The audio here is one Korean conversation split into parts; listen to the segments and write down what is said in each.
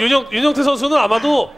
윤영 윤영태 선수는 아마도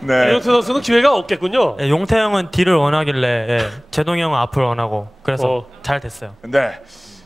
네. 윤영태 선수는 기회가 없겠군요. 예, 용태 형은 D를 원하길래 예, 제동이 형은 앞을 원하고 그래서 어. 잘 됐어요. 네.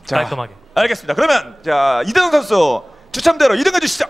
자, 깔끔하게. 알겠습니다. 그러면 자 이대동 선수 추첨대로 2등 해 주시죠.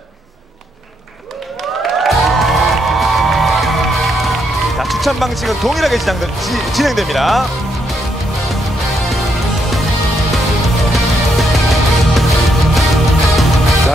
자 추첨 방식은 동일하게 진행됩니다.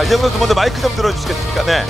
이대동 선수 먼저 마이크 좀 들어주시겠습니까? 네.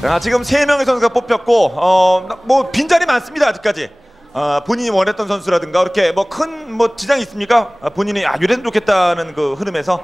자, 지금 세 명의 선수가 뽑혔고 어 뭐 빈자리 많습니다 아직까지. 아, 본인이 원했던 선수라든가 그렇게 뭐큰뭐 지장이 있습니까? 아, 본인이 아 이랬으면 좋겠다는 그 흐름에서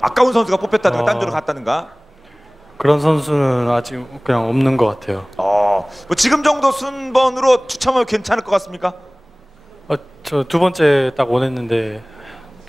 아까운 선수가 뽑혔다든가 어. 딴 데로 갔다든가. 그런 선수는 아직 그냥 없는 것 같아요. 어, 뭐 지금 정도 순번으로 추첨하면 괜찮을 것 같습니까? 어, 저두 번째 딱 원했는데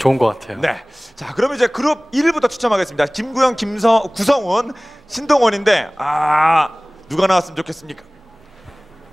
좋은 것 같아요. 네. 자, 그러면 이제 그룹 1부터 추첨하겠습니다. 김구영, 김서, 구성훈, 신동원인데 아 누가 나왔으면 좋겠습니까?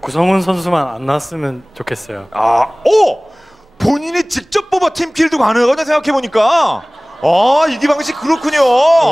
구성훈 선수만 안 나왔으면 좋겠어요. 아, 오! 본인이 직접 뽑아 팀킬도 가능하거든요. 생각해 보니까. 아, 이기 방식 그렇군요.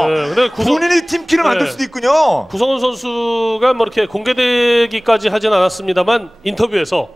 네, 근데 구성- 본인이 팀킬을 만들 네. 수도 있군요. 구성훈 선수가 뭐 이렇게 공개되기까지 하진 않았습니다만 인터뷰에서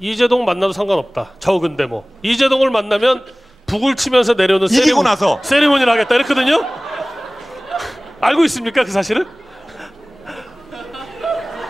이재동 만나도 상관없다. 적은데 뭐 이재동을 만나면 북을 치면서 내려오는 이기고 세리모- 나서. 세리머니를 하겠다 이랬거든요. 알고 있습니까 그 사실을?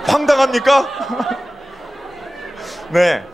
황당합니까? 네.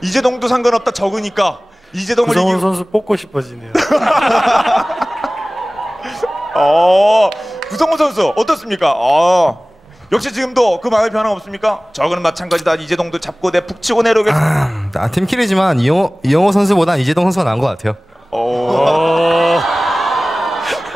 이재동도 상관없다 적으니까 이재동을 구성훈 이기고 선수 뽑고 싶어지네요. 어, 구성훈 선수 어떻습니까? 어, 역시 지금도 그 마음의 변화 없습니까? 저거는 마찬가지다. 이재동도 잡고 내 북치고 내려오겠습니다. 아, 팀킬이지만 이영호, 이영호 선수보다 이재동 선수가 나은 것 같아요. 어,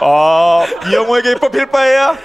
어, 이영호에게 뽑힐 바에야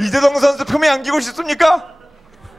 이재동 선수 품에 안기고 싶습니까?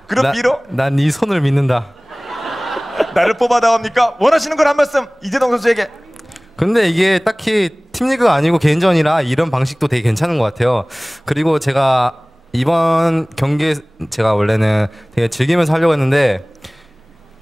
그럼 나- 미로 난네 손을 믿는다. 나를 뽑아다옵니까? 원하시는 걸 한 말씀 이재동 선수에게. 근데 이게 딱히 팀리그가 아니고 개인전이라 이런 방식도 되게 괜찮은 것 같아요. 그리고 제가 이번 경기에 제가 원래는 되게 즐기면서 하려고 했는데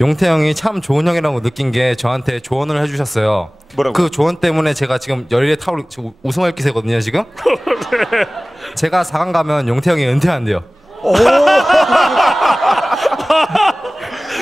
용태 형이 참 좋은 형이라고 느낀 게 저한테 조언을 해주셨어요. 뭐라고? 그 조언 때문에 제가 지금 열일에 타오르 지금 우승할 기세거든요 지금. 제가 4강 가면 용태 형이 은퇴한대요.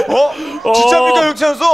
어? 진짜입니까 용태 선수?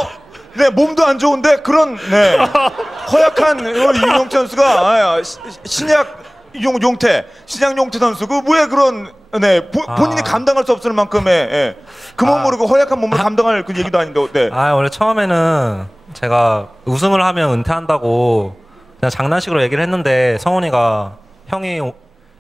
네 몸도 안 좋은데 그런 네 허약한 윤용태 선수가 아, 시- 신약 용 용태 신약 용태 선수 그 왜 그런 네 보, 본인이 감당할 수 없을 만큼의 예, 그 몸으로 그 허약한 몸을 감당할 그 얘기도 아닌데 네. 아 원래 처음에는 제가 우승을 하면 은퇴한다고 그냥 장난식으로 얘기를 했는데 성훈이가 형이 오-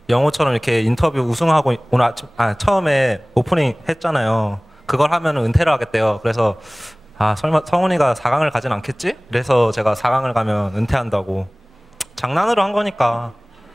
영호처럼 이렇게 인터뷰 우승하고 오늘 아침 아 처음에 오프닝 했잖아요. 그걸 하면 은퇴를 하겠대요. 그래서 아 설마 성훈이가 4강을 가진 않겠지? 그래서 제가 4강을 가면 은퇴한다고 장난으로 한 거니까.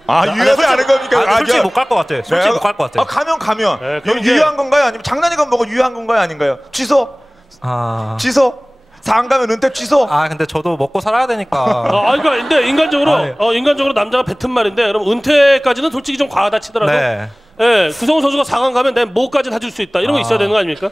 아 유효하지 솔직히- 않은 겁니까? 아, 솔직히 저- 못갈 것 같아. 솔직히 네, 못갈 것 같아. 아, 가면 가면 네, 그럼 이제- 유효한 건가요? 아니면 장난이건 뭐고 유효한 건가요? 아닌가요? 취소 아, 취소 4강 가면 은퇴 취소 아 근데 저도 먹고 살아야 되니까. 아, 아니, 그러니까 근데 인간적으로 아, 예. 어, 인간적으로 남자가 뱉은 말인데 그럼 은퇴까지는 솔직히 좀 과하다 치더라도 네. 예, 구성훈 선수가 4강 가면 내 뭐까지는 해줄 수 있다 이런 거 아. 있어야 되는 거 아닙니까?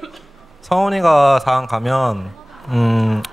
성훈이가 4강 가면 음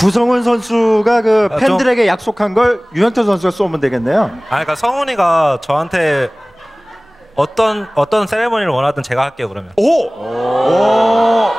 구성훈 선수가 그 아, 팬들에게 약속한 걸 유현태 선수가 쏘면 되겠네요. 아, 그러니까 성훈이가 저한테 어떤 어떤 세레머니를 원하든 제가 할게요 그러면. 오! 오!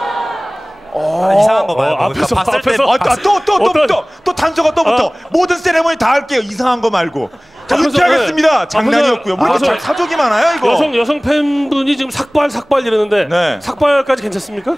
아, 이상한 거 봐요. 어, 그러니까 앞에서- 봤을 때 앞에서- 아, 또또또 어떤- 또또 단서가 또 붙어. 어. 모든 세레머니 다 할게요. 이상한 거 말고. 자, 은퇴하겠습니다. 네. 장난이었고요. 뭐 이렇게 앞에서- 자- 사족이 많아요, 이거. 여성 여성 팬분이 지금 삭발 삭발 이러는데 네. 삭발까지 괜찮습니까?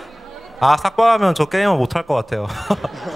아 삭발하면 저 게임을 못할 것 같아요.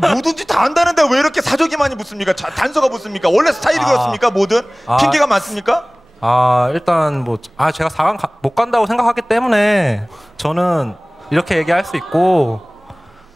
그 뭐든지 다 한다는데 왜 이렇게 사족이 많이 붙습니까? 자, 단서가 붙습니까? 원래 스타일이 아. 그렇습니까? 뭐든 아. 핑계가 많습니까? 아 일단 뭐 아 제가 4강 가, 못 간다고 생각하기 때문에 저는 이렇게 얘기할 수 있고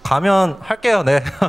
가면 할게요. 네.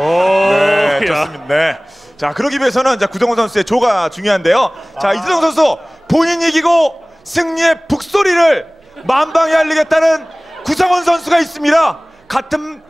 네, 좋습니다. 네. 자, 그러기 위해서는 자 구정호 선수의 조가 중요한데요. 자, 이재동 선수 본인 이기고 승리의 북소리를 만방에 알리겠다는 구성원 선수가 있습니다. 같은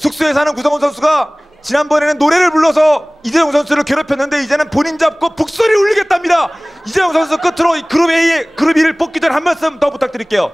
숙소에 사는 구성원 선수가 지난번에는 노래를 불러서 이재용 선수를 괴롭혔는데 이제는 본인 잡고 북소리 울리겠답니다. 이재용 선수 끝으로 이 그룹 A 그룹 1을 뽑기 전에 한 말씀 더 부탁드릴게요.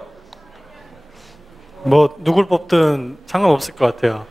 뭐 누굴 뽑든 상관없을 것 같아요.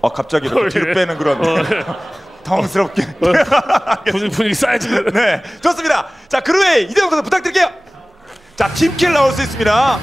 어 갑자기 이렇게 뒤로 빼는 그런. 당황스럽게. 분위기, 분위기 쌓여지는. 네, 좋습니다. 자, 그루에 이대영 선수 부탁드릴게요. 자, 팀킬 나올 수 있습니다.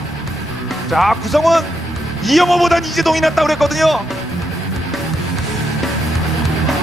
자, 구성은 이영호보단 이재동이 낫다고 그랬거든요.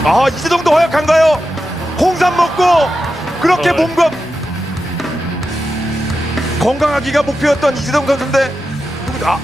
아, 이재동도 허약한가요? 홍삼 먹고 그렇게 어. 몸과 건강하기가 목표였던 이재동 선수인데 누구 아,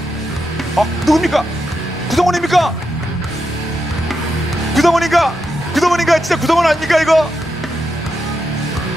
아 누굽니까? 구성원입니까? 구성원인가? 구성원인가? 진짜 구성원 아닙니까 이거?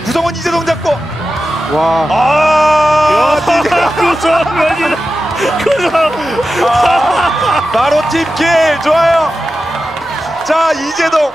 구성원 이재동 잡고 와. 아 구성원이다. 바로 팀킬 좋아요. 자 이재동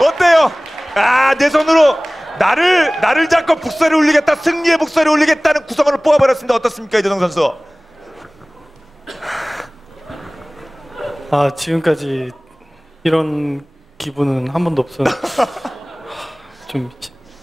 어때요? 아내 손으로 나를 나를 잡고 북서를 올리겠다 승리의 북서를 올리겠다는 구성원을 뽑아버렸습니다. 어떻습니까 이재동 선수? 아 지금까지 이런 기분은 한 번도 없었. 좀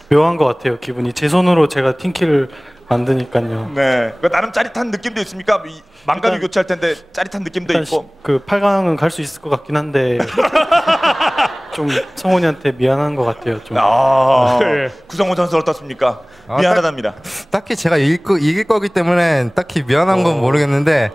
묘한 것 같아요 기분이. 제 손으로 제가 팀킬을 만드니까요. 네. 그 나름 짜릿한 느낌도 있습니까? 이 망감이 교체할 텐데 짜릿한 느낌도 일단 있고. 시- 그 8강은 갈 수 있을 것 같긴 한데 좀 성훈이한테 미안한 것 같아요. 좀. 아 네. 구성원 선수 어떻습니까? 아, 미안하답니다. 딱 히 제가 이길, 거, 이길 거기 때문에 딱히 미안한 건 모르겠는데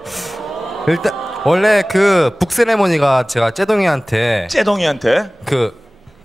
일단 원래 그 북세레모니가 제가 째동이한테 째동이한테 그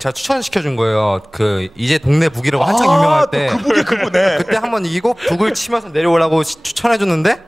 제가 추천시켜 준 거예요. 그 이제 동네 북이라고 한창 유명할 때 아, 또 그분이 그분에 그때 한 번 이기고 북을 치면서 내려오라고 시- 추천해 줬는데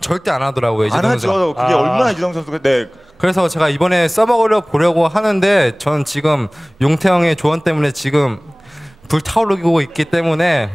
절대 안 하더라고요. 이제 안. 하죠. 그게 아. 얼마나 이재동 선수가 네. 그래서 제가 이번에 써먹으려 보려고 하는데 전 지금 용태형의 조언 때문에 지금 불타오르고 있기 때문에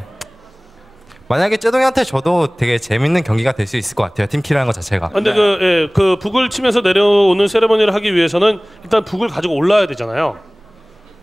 만약에 째동이한테 줘도 되게 재밌는 경기가 될 수 있을 것 같아요. 팀키라는 것 자체가. 근데 그, 예, 그 북을 치면서 내려오는 세레머니를 하기 위해서는 일단 북을 가지고 올라야 되잖아요.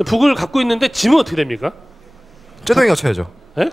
북을 갖고 있는데 지면 어떻게 됩니까? 째동이가 쳐야죠. 예?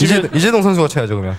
이재, 이재동 선수가 쳐야죠 그러면.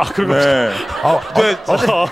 아, 그리고 네. 아, 네.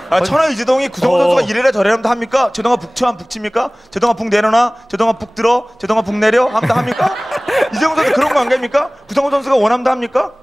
아, 천하 이재동이 구성원 어. 선수가 이래라 저래라 합니까? 제동아 북쳐 안 북칩니까? 제동아 북 내려놔? 제동아 북 들어? 제동아 북 내려? 함다 합니까? 이재동 선수 그런 거 안 됩니까? 구성원 선수가 원함다 합니까?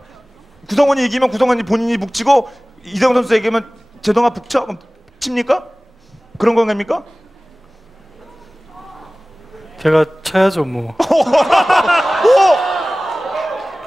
구성원이 이기면 구성원이 본인이 북치고 이재동 선수 이기면 제동아 북쳐? 그럼 칩니까? 그런 건 겁니까? 제가 쳐야죠 뭐.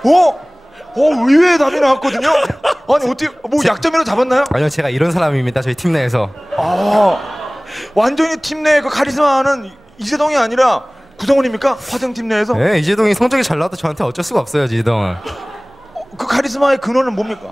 오! 오 의외의 답이 나왔거든요. 아니 어떻게 뭐 약점이라도 잡았나요? 아니요 제가 이런 사람입니다. 저희 팀 내에서. 아 완전히 팀 내의 그 카리스마는 이재동이 아니라 구성원입니까? 화성 팀 내에서 네, 이재동이 성적이 잘 나와도 저한테 어쩔 수가 없어요. 이재동은. 그 카리스마의 근원은 뭡니까?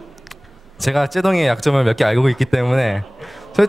제가 째동의 약점을 몇 개 알고 있기 때문에 저,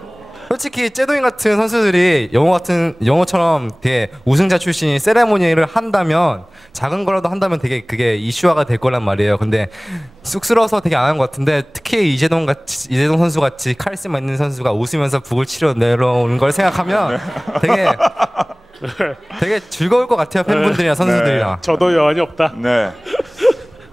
솔직히 째동이 같은 선수들이 영호 같은 영호처럼 되게 우승자 출신이 세레모니를 한다면 작은 거라도 한다면 되게 그게 이슈화가 될 거란 말이에요. 근데 쑥스러워서 되게 안 한 것 같은데 특히 이재동 같이 이재동 선수 같이 카리스마 있는 선수가 웃으면서 북을 치러 내려오는 걸 생각하면 되게 되게 즐거울 것 같아요 팬분들이랑 선수들이랑. 저도 여한이 없다. 네.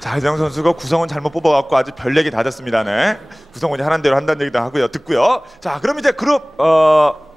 자 이정 선수가 구성원 잘못 뽑아갖고 아주 별 얘기 다 됐습니다. 네. 구성원이 하는 대로 한다는 얘기도 하고요. 듣고요. 자 그럼 이제 그룹 어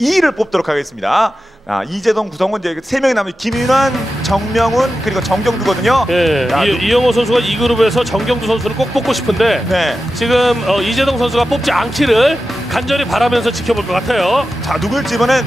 2를 뽑도록 하겠습니다. 아, 이재동, 구성원 이제 세 명이 남은 김윤환, 정명훈 그리고 정경두거든요. 예, 자, 이, 이영호 선수가 이 그룹에서 정경두 선수를 꼭 뽑고 싶은데 네. 지금 어, 이재동 선수가 뽑지 않기를 간절히 바라면서 지켜볼 것 같아요. 자 누구일지 이번엔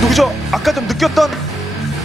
누구죠? 아까 좀 느꼈던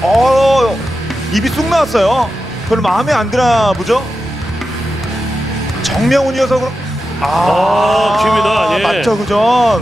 어 입이 쑥 나왔어요. 별로 마음에 안 드나 보죠? 정명훈이어서 그럼 아, 기회입니다. 예. 맞죠 그죠?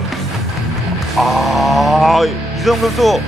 아 이정 선수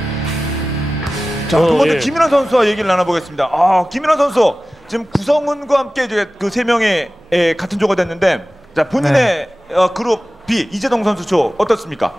자 어, 두 번째 예. 김인환 선수와 얘기를 나눠보겠습니다. 아 김인환 선수 지금 구성훈과 함께 이제 그 세 명이 에, 같은 조가 됐는데 자 본인의 어, 그룹 B 이재동 선수 조 어떻습니까?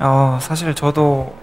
어, 사실 저도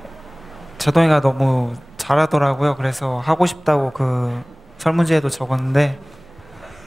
제동이가 너무 잘하더라고요. 그래서 하고 싶다고 그 설문지에도 적었는데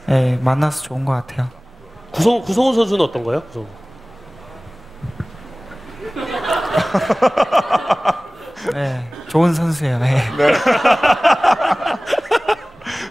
예, 만나서 좋은 것 같아요. 구성 구성훈 선수는 어떤가요? 구성훈. 네, 좋은 선수예요. 네.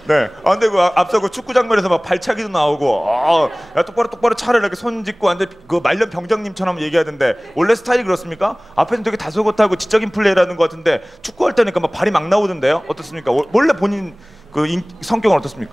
네. 아 근데 그 앞- 앞서 그 축구 장면에서 막 발차기도 나오고 아, 야 똑바로 똑바로 차를 이렇게 손 짚고 완전 그 말년 병장님처럼 얘기하던데 원래 스타일이 그렇습니까? 앞에는 되게 다소곳하고 지적인 플레이라는 것 같은데 축구할 때니까 막 발이 막 나오던데요? 어떻습니까? 원- 원래 본인 그 인- 성격은 어떻습니까?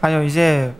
아니요, 이제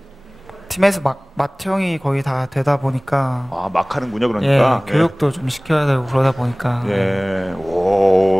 팀에서 막 맏형이 거의 다 되다 보니까 아, 막 하는군요, 그러니까. 예, 교육도 좀 시켜야 되고 그러다 보니까 예. 오,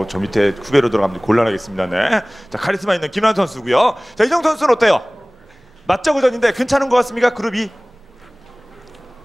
저 밑에 후배로 들어가면 곤란하겠습니다. 네. 자, 카리스마 있는 김한 선수고요. 자, 이정 선수는 어때요? 맞저구전인데 괜찮은 것 같습니까? 그룹이.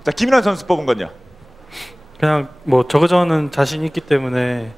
자, 김인환 선수 뽑은 건요. 그냥 뭐 저그전은 자신 있기 때문에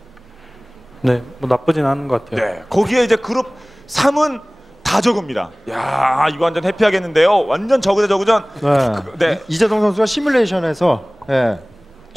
네, 뭐 나쁘진 않은 것 같아요. 네. 거기에 이제 그룹 3은 다 적읍니다. 야, 이거 완전 해피하겠는데요. 완전 저그대 저그전. 네. 그- 네. 이재동 선수가 시뮬레이션에서 예.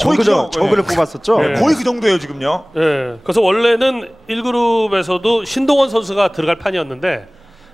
거의 저그전 그죠? 저그를 네. 뽑았었죠. 네. 거의 그 정도예요, 지금요. 예. 그래서 원래는 1그룹에서도 신동원 선수가 들어갈 판이었는데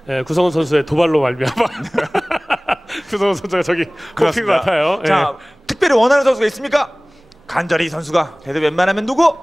예, 구성원 선수의 도발로 말미암아 구성원 선수가 저기 뽑힌 것 같아요. 예. 자, 특별히 원하는 선수가 있습니까? 간절히 선수가 대대 웬만하면 누구?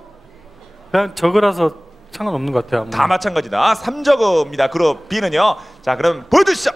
그냥 저그라서 상관없는 것 같아요. 아무나. 다 마찬가지다. 3저그입니다. 그룹 B는요. 자, 그럼 보여주시죠.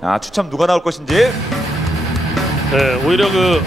아, 추첨 누가 나올 것인지. 예, 오히려 그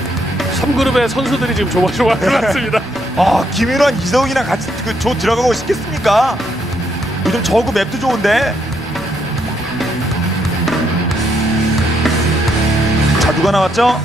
3그룹의 선수들이 지금 조마조마한 것 같습니다. 아, 김일환, 이성이랑 같이 그조 들어가고 싶겠습니까? 요즘 저그 맵도 좋은데. 자, 누가 나왔죠?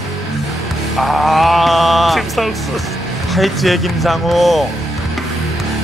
아, 김상욱 선수. 하이트의 김상욱.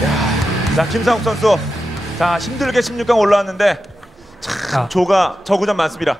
야, 자 김상욱 선수. 자 힘들게 16강 올라왔는데 참 아. 조가 저구전 많습니다.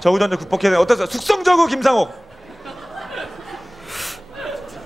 저구전도 극복해야 돼. 어떠세요? 숙성저구 김상욱.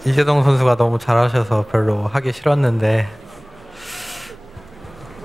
이재동 선수가 너무 잘하셔서 별로 하기 싫었는데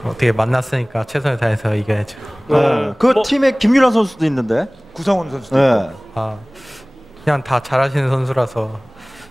어떻게 만났으니까 최선을 다해서 이겨야죠. 네. 그 뭐- 팀에 김유란 선수도 있는데. 구성훈 선수도 네. 아 그냥 다 잘하시는 선수라서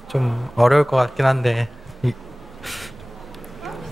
좀 어려울 것 같긴 한데 이,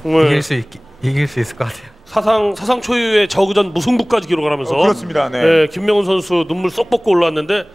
오늘 이길 수 있, 이길 수 있을 것 같아요. 사상 사상 초유의 저그전 무승부까지 기록을 하면서 어, 그렇습니다. 네. 예, 김명훈 선수 눈물 쏙 뽑고 올라왔는데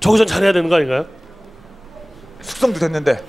저그전 잘해야 되는 거 아닌가요? 숙성도 됐는데.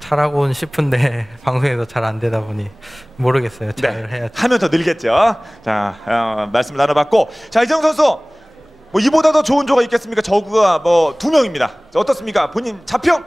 잘하고는 싶은데 방송에서 잘 안 되다 보니 모르겠어요. 잘 해야죠. 하면 더 늘겠죠. 자 어, 말씀을 나눠봤고 자 이정 선수 뭐 이보다 더 좋은 조가 있겠습니까? 저구가 뭐 두 명입니다. 자, 어떻습니까? 본인 자평.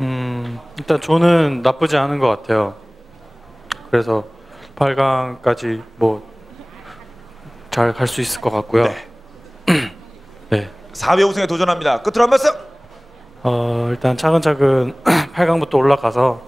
음, 일단 조는 나쁘지 않은 것 같아요. 그래서 8강까지 뭐 잘 갈 수 있을 것 같고요. 네. 네. 4회 우승에 도전합니다. 끝으로 한 말씀. 어, 일단 차근차근 8강부터 올라가서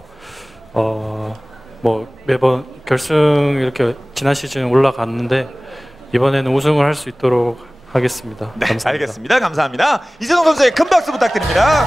어, 뭐 매번 결승 이렇게 지난 시즌 올라갔는데 이번에는 우승을 할 수 있도록 하겠습니다. 네, 감사합니다. 알겠습니다. 감사합니다. 이재동 선수의 큰 박수 부탁드립니다.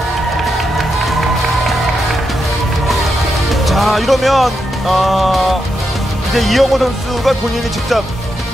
자, 이러면 어, 이제 이영호 선수가 본인이 직접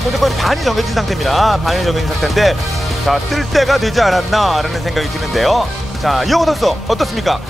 근데 거의 반이 정해진 상태입니다. 반이 정해진 상태인데 자, 뜰 때가 되지 않았나라는 생각이 드는데요. 자, 이영호 선수 어떻습니까?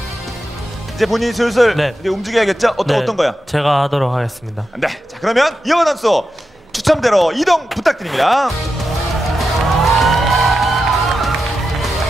이제 본인이 슬슬 네. 이제 움직여야겠죠? 어떤 네, 어떤 거요? 제가 하도록 하겠습니다. 네, 자 그러면 이영호 선수 추첨대로 이동 부탁드립니다.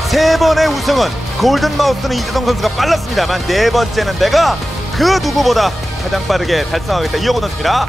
세 번의 우승은 골든 마우스는 이재동 선수가 빨랐습니다만 네 번째는 내가 그 누구보다 가장 빠르게 달성하겠다 이영호 선수입니다.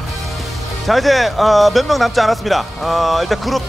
자 이제 어, 몇명 남지 않았습니다. 어, 일단 그룹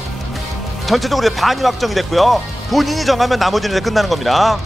전체적으로 반이 확정이 됐고요. 본인이 정하면 나머지는 이제 끝나는 겁니다.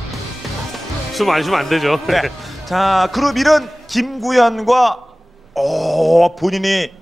숨 안 쉬면 안 되죠. 네. 자 그룹 1은 김구현과 어, 본인이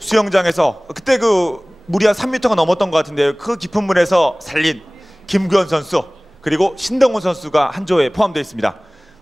수영장에서 그때 그 물이 한 3m가 넘었던 것 같은데 그 깊은 물에서 살린 김구현 선수 그리고 신동훈 선수가 한 조에 포함되어 있습니다.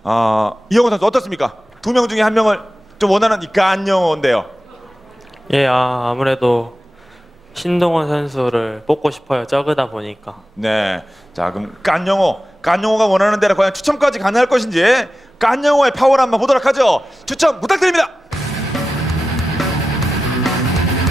어, 이영호 선수 어떻습니까? 두 명 중에 한 명을 좀 원하는 이 깐영호인데요. 예, 아, 아무래도 신동원 선수를 뽑고 싶어요. 적으다 보니까. 네. 자 그럼 깐영호, 깐영호가 원하는 대로 과연 추첨까지 가능할 것인지 깐영호의 파워를 한번 보도록 하죠. 추첨 부탁드립니다.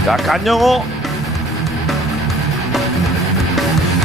자 깐영호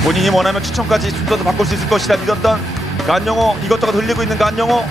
본인이 원하면 추첨까지 순서도 바꿀 수 있을 것이라 믿었던 깐영호 이것저것 흘리고 있는 깐영호.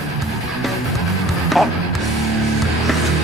아,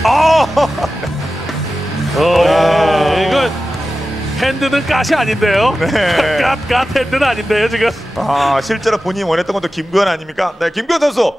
아, 어, 예, 이건 hand는 God이 아닌데요. God, God hand는 아닌데요 지금. 아 실제로 본인이 원했던 것도 김구현 아닙니까? 네, 김구현 선수.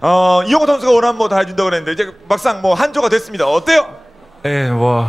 어 이영호 선수가 원하면 뭐다 해준다고 그랬는데 이제 막상 뭐 한조가 됐습니다. 어때요? 네, 뭐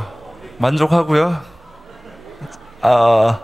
만족하고요. 아,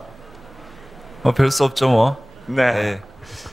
뭐 별 수 없죠 뭐. 네. 네.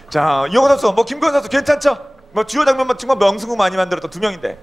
자 이영호 선수, 뭐 김구현 선수 괜찮죠? 뭐 주요 장면만 정말 명승부 많이 만들었던 두 명인데.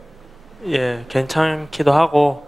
예, 괜찮기도 하고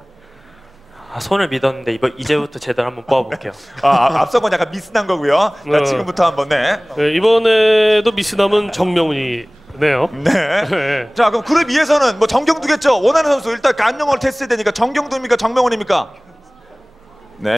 아, 손을 믿었는데 이번 이제부터 제대로 한번 뽑아볼게요. 아, 아, 앞서 건 약간 미스난 거고요. 자, 어. 지금부터 한번 네. 네, 이번에도 미스 남은 정명훈이네요. 네. 네. 자, 그럼 그룹 2에서는 뭐 정경두겠죠. 원하는 선수 일단 그 안녕을 테스트 되니까 정경두입니까? 정명훈입니까?